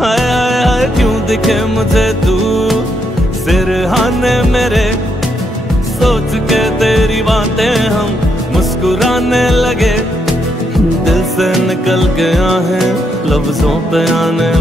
हाय हाय हाय, क्यों दिखे मुझे तू? सिरहाने मेरे, सोच के तेरी बातें हम मुस्कुराने लगे। दिल से निकल गया है, लफ्जों पे आने